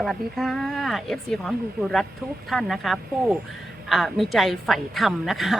สวัสดีค่ะ FC ของครูครูรัฐทุกท่านนะคะ ผู้มีใจใฝ่ธรรมนะคะ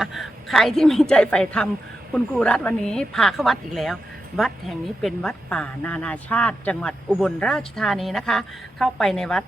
ใครที่มีใจใฝ่ธรรมคุณครูรัฐวันนี้พาเข้าวัดอีกแล้ว วัดแห่งนี้เป็นวัดป่านานาชาติ จังหวัดอุบลราชธานีนะคะ เข้าไปในวัด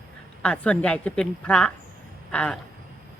ส่วนใหญ่จะเป็นพระ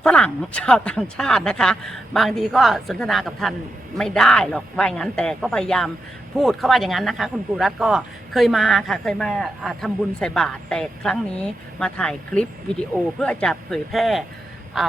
ฝรั่งชาวต่างชาตินะคะ บางทีก็สนทนากับท่านไม่ได้หรอกว่าอย่างนั้นแต่ก็พยายามพูดเขาว่าอย่างนั้นนะคะ คุณครูรัฐก็เคยมาค่ะ เคยมาอ่าทำบุญใส่บาตรแต่ครั้งนี้มาถ่ายคลิปวิดีโอเพื่อจะเผยแพร่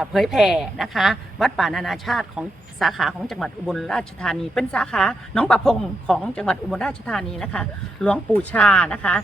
เผยแผ่นะคะ วัดป่านานาชาติของสาขาของจังหวัดอุบลราชธานี เป็นสาขาหน้องประพงของจังหวัดอุบลราชธานีนะคะ หลวงปู่ชานะคะ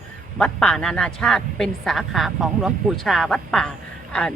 วัดป่านานาชาติ เป็นสาขาของหลวงปู่ชา วัดป่า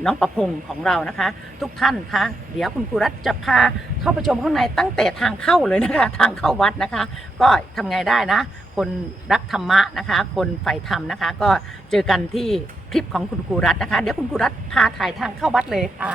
น้องประพงศ์ของเรานะคะ ทุกท่านคะเดี๋ยวคุณครูรัฐจะพาเข้าไปชมข้างในตั้งแต่ทางเข้าเลยนะคะ ทางเข้าวัดนะคะ ก็ทำไงได้นะ คนรักธรรมะนะคะ คนใฝ่ธรรมนะคะ ก็เจอกันที่คลิปของคุณครูรัฐนะคะ เดี๋ยวคุณครูรัฐพาถ่ายทางเข้าวัดเลยค่ะ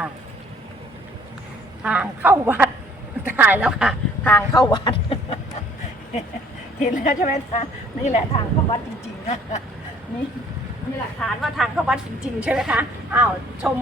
ทางเข้าวัดถ่ายแล้วค่ะ ทางเข้าวัดเห็นแล้วใช่ไหมคะนี่แหละทางเข้าวัดจริงๆนะนี่ มีหลักฐานว่าทางเข้าวัดจริง ๆ ใช่ไหมคะอ้าวชม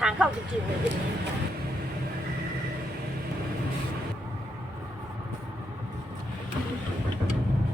ทางเข้าจริงๆเลยอย่างนี้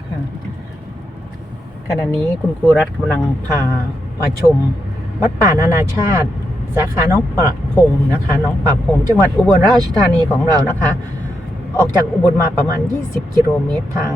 ค่ะขณะนี้คุณครูรัฐกำลังพามาชม วัดป่านานาชาติ สาขาน้องประพงนะคะ น้องประพงจังหวัดอุบลราชธานีของเรานะคะ ออกจากอุบลมาประมาณ 20 กิโลเมตรทาง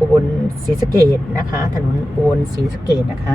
อุบลศรีสะเกดนะคะ ถนนอุบลศรีสะเกดนะคะ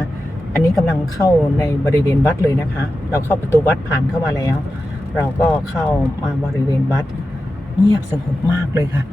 อันนี้กำลังเข้าในบริเวณวัดเลยนะคะ เราเข้าประตูวัดผ่านเข้ามาแล้ว เราก็เข้ามาบริเวณวัด เงียบสงบมากเลยค่ะ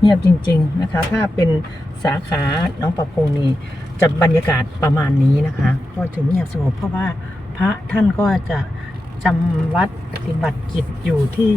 เงียบจริง ๆนะคะ ถ้าเป็นสาขาน้องประพงนี่จะบรรยากาศประมาณนี้นะคะ ก็จะเงียบสงบเพราะว่าพระท่านก็จะจำวัดปฏิบัติกิจอยู่ที่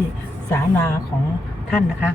ศาลาของท่านนะคะ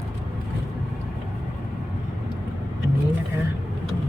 อันนี้นะคะ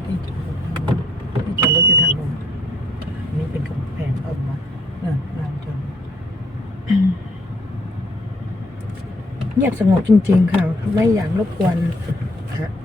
ที่จอดรถที่จอดรถอยู่ทางลงนนี้เป็นกำแพงเอิมวัดเออลานจอดเงียบสงบจริง ๆ ค่ะ ไม่อยากรบกวน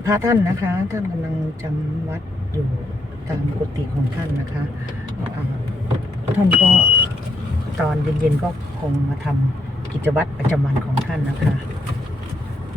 พระท่านนะคะ ท่านกำลังจำวัดอยู่ตามกุฏิของท่านนะคะท่านก็ตอนเย็นๆก็คงมาทำกิจวัตรประจำวันของท่านนะคะ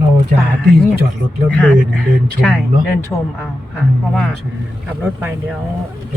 เราจะหาที่จอดรถแล้วค่ะเดินเดินชมใช่เนาะเดินชมเอาค่ะ เพราะว่าขับรถไปเดี๋ยว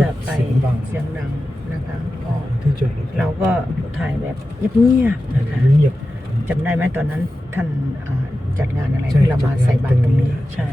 จะไปเสียงดังเสียงดังนะคะก็ที่จอดรถเราก็ถ่ายแบบเงียบๆนะคะเงียบจำได้ไหมตอนนั้นท่านอ่าจัดงานอะไรใช่ที่เรามาใส่บาตรตรงนี้จัดงานตรงนี้ใช่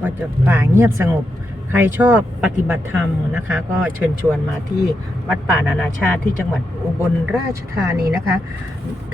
ก็จะป่าเงียบสงบ ใครชอบปฏิบัติธรรมนะคะ ก็เชิญชวนมาที่วัดป่านานาชาติที่จังหวัดอุบลราชธานีนะคะ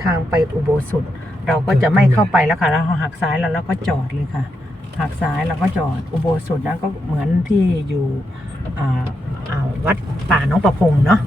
ทางไปอุโบสถ เราก็จะไม่เข้าไปแล้วค่ะเราหักซ้ายแล้วเราก็จอดเลยค่ะหักซ้ายเราก็จอดอุโบสถนะก็เหมือนที่อยู่อ่าอ่าวัดป่าน้องประพงเนาะ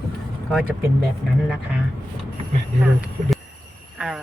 ก็จะเป็นแบบนั้นนะคะเดี๋ยวเราอ่า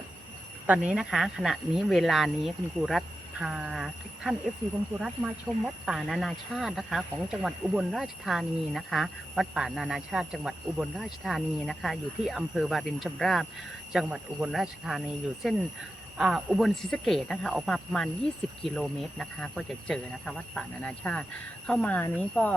ตอนนี้นะคะ ขณะนี้เวลานี้คุณครูรัฐ พาทุกท่านเอฟซีคุณครูรัฐมาชมวัดป่านานาชาตินะคะ ของจังหวัดอุบลราชธานีนะคะ วัดป่านานาชาติจังหวัดอุบลราชธานีนะคะ อยู่ที่อำเภอวารินชำราบ จังหวัดอุบลราชธานีอยู่เส้นอุบลศรีสะเกดนะคะ ออกมาประมาณ 20 กิโลเมตรนะคะ ก็จะเจอนะคะ วัดป่านานาชาติ เข้ามานี้ก็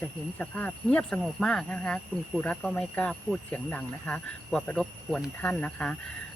จะเห็นสภาพเงียบสงบมากนะคะ คุณครูรัฐก็ไม่กล้าพูดเสียงดังนะคะกลัวไปรบกวนท่านนะคะ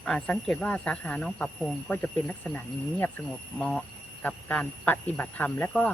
อ่าสังเกตว่าสาขาน้องปรับพงก็จะเป็นลักษณะนี้เงียบสงบเหมาะกับการปฏิบัติธรรม และก็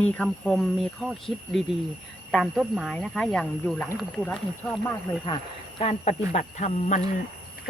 มีคำคมมีข้อคิดดีๆ ตามต้นไม้นะคะ อย่างอยู่หลังคุณครูรัตน์นี่ชอบมากเลยค่ะ การปฏิบัติธรรมมัน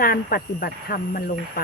การปฏิบัติธรรมมันลงไป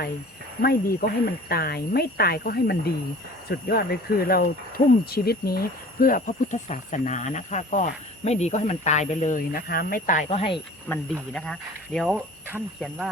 ไม่ดีก็ให้มันตาย ไม่ตายก็ให้มันดี สุดยอดเลยคือเราทุ่มชีวิตนี้เพื่อพระพุทธศาสนานะคะ ก็ไม่ดีก็ให้มันตายไปเลยนะคะ ไม่ตายก็ให้มันดีนะคะ เดี๋ยวท่านเขียนว่า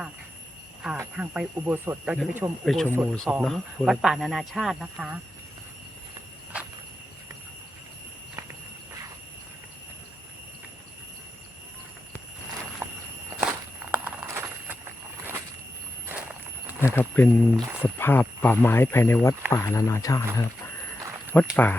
อ่าทางไปอุโบสถเราจะไปชมอุไปโบชมสอุถโบสขถองเนาะวัดป่านานาชาตินะคะ นะครับ เป็นสภาพป่าไม้ภายในวัดป่านานาชาตินะครับ วัดป่า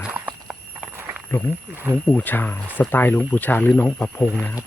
หลวงหลวงปู่ชา สไตล์หลวงปู่ชาหรือน้องประพงนะครับ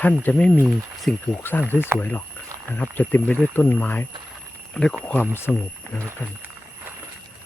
ท่านจะไม่มีสิ่งปลูกสร้างสวยๆหรอกนะครับ จะเต็มไปด้วยต้นไม้และความสงบนะครับท่าน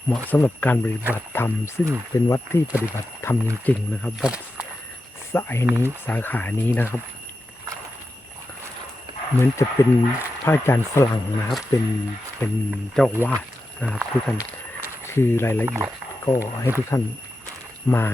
เหมาะสำหรับการปฏิบัติธรรม ซึ่งเป็นวัดที่ปฏิบัติธรรมจริง ๆ นะครับ วัดสายนี้สาขานี้นะครับ เหมือนจะเป็นพระอาจารย์ฝรั่งนะครับ เป็น เป็นเจ้าวาดนะครับทุกท่านคือรายละเอียดก็ให้ทุกท่านมา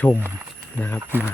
ชมนะครับ มา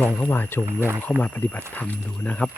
ลองเข้ามาชมลองเข้ามาปฏิบัติธรรมดูนะครับ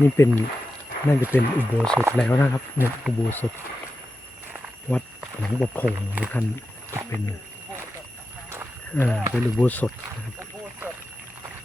นี่เป็นน่าจะเป็นอุโบสถแล้วนะครับเนี่ยอุโบสถวัดหลวงประพงทุกท่านจะเป็นอ่าเป็นอุโบสถนะครับ อุโบสถ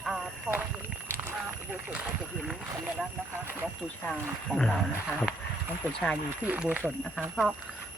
อ่าพอเห็นอ่าอุโบสถก็จะเห็นสัญลักษณ์ นะคะหลวงปู่ชาของเรานะคะครับหลวงปู่ชาอยู่ที่อุโบสถนะคะก็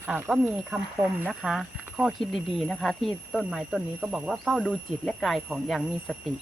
อ่าก็มีคำคมนะคะ ข้อคิดดีๆนะคะ ที่ต้นไม้ต้นนี้ก็บอกว่าเฝ้าดูจิตและกายของอย่างมีสติ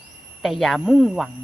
แต่อย่ามุ่งหวัง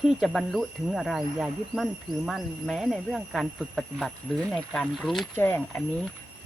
ที่จะบรรลุถึงอะไร อย่ายึดมั่นถือมั่นแม้ในเรื่องการฝึกปฏิบัติ หรือในการรู้แจ้งอันนี้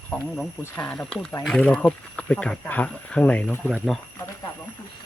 ของหลวงปู่ชาเราพูดไว้นะคะเดี๋ยวเราเข้าไปกราบพระข้างในเนาะคุณรัตน์เนาะเราไปกราบหลวงปู่ชา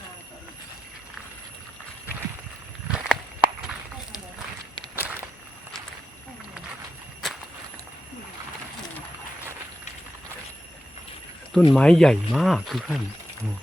ต้นไม้ใหญ่มากทุกท่านอืม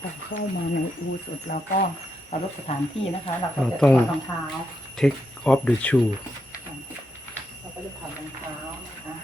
เราเข้ามาในอุโบสถเราก็เคารพสถานที่นะคะ เราก็เราจะต้องถอดรองเท้า take off the shoe เราก็จะถอดรองเท้านะคะ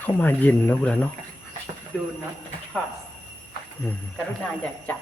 เข้ามาเย็นนะคุณรัตน์เนาะ Do not trust อืม กรุณาอย่าจับ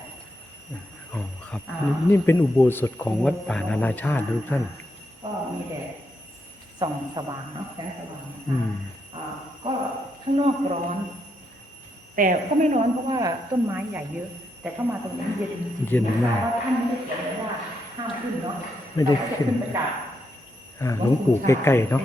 อ๋อครับอ่านี่นี่นี่เป็นอุโบสถของวัดป่านานาชาติทุกท่าน ก็มีแดดส่องสว่างเนาะแสงสว่างอืมอ่าก็ข้างนอกร้อน แต่ก็ไม่ร้อนเพราะว่าต้นไม้ใหญ่เยอะ แต่เข้ามาตรงนี้เย็นเย็นมากเพราะท่านไม่ได้เขียนไว้ว่าห้ามขึ้นเนาะไม่ได้ขึ้นเราก็จะไปกราบอ่าหลวงปู่ใกล้ๆเนาะ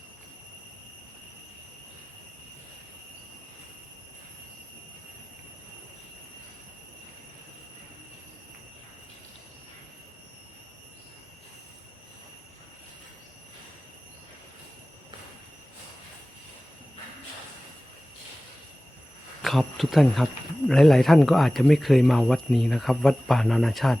ครับทุกท่านครับ หลาย ๆ ท่านก็อาจจะไม่เคยมาวัดนี้นะครับ วัดป่านานาชาติ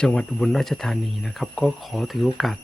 จังหวัดอุบลราชธานีนะครับ ก็ขอถือโอกาส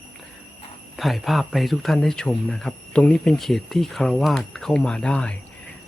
ถ่ายภาพไปทุกท่านได้ชมนะครับ ตรงนี้เป็นเขตที่คารวาสเข้ามาได้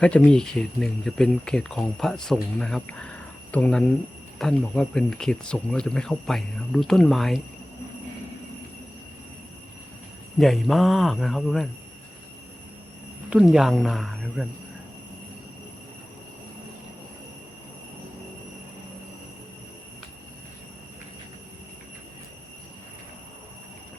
ก็จะมีเขตหนึ่งจะเป็นเขตของพระสงฆ์นะครับ ตรงนั้นท่านบอกว่าเป็นเขตสงฆ์เราจะไม่เข้าไปนะครับ ดูต้นไม้ ใหญ่มากนะครับทุกท่านต้นยางนาทุกท่าน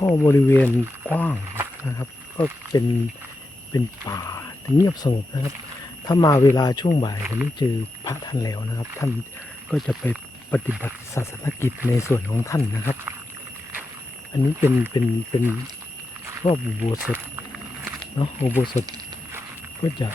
ก็บริเวณกว้างนะครับ ก็เป็นเป็นป่าเงียบสงบนะครับ ถ้ามาเวลาช่วงบ่ายจะไม่เจอพระท่านแล้วนะครับ ท่านก็จะไปปฏิบัติศาสนกิจในส่วนของท่านนะครับ อันนี้เป็นเป็นเป็นรอบอุโบสถเนาะอุโบสถก็จะ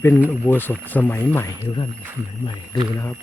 เป็นอุโบสถสมัยใหม่ทุกท่านสมัยใหม่ดูนะครับ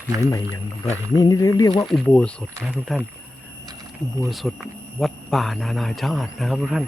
สมัยใหม่อย่างไรนี่นี่เรียกว่าอุโบสถนะทุกท่าน อุโบสถวัดป่านานาชาตินะครับทุกท่าน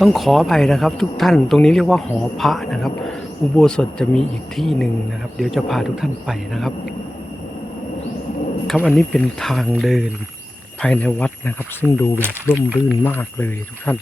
ต้องขอไปนะครับ ทุกท่านตรงนี้เรียกว่าหอพระนะครับ อุโบสถจะมีอีกที่หนึ่งนะครับ เดี๋ยวจะพาทุกท่านไปนะครับ ครับอันนี้เป็นทางเดินภายในวัดนะครับ ซึ่งดูแบบร่มรื่นมากเลยทุกท่าน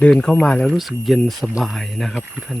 เดินเข้ามาแล้วรู้สึกเย็นสบายนะครับทุกท่าน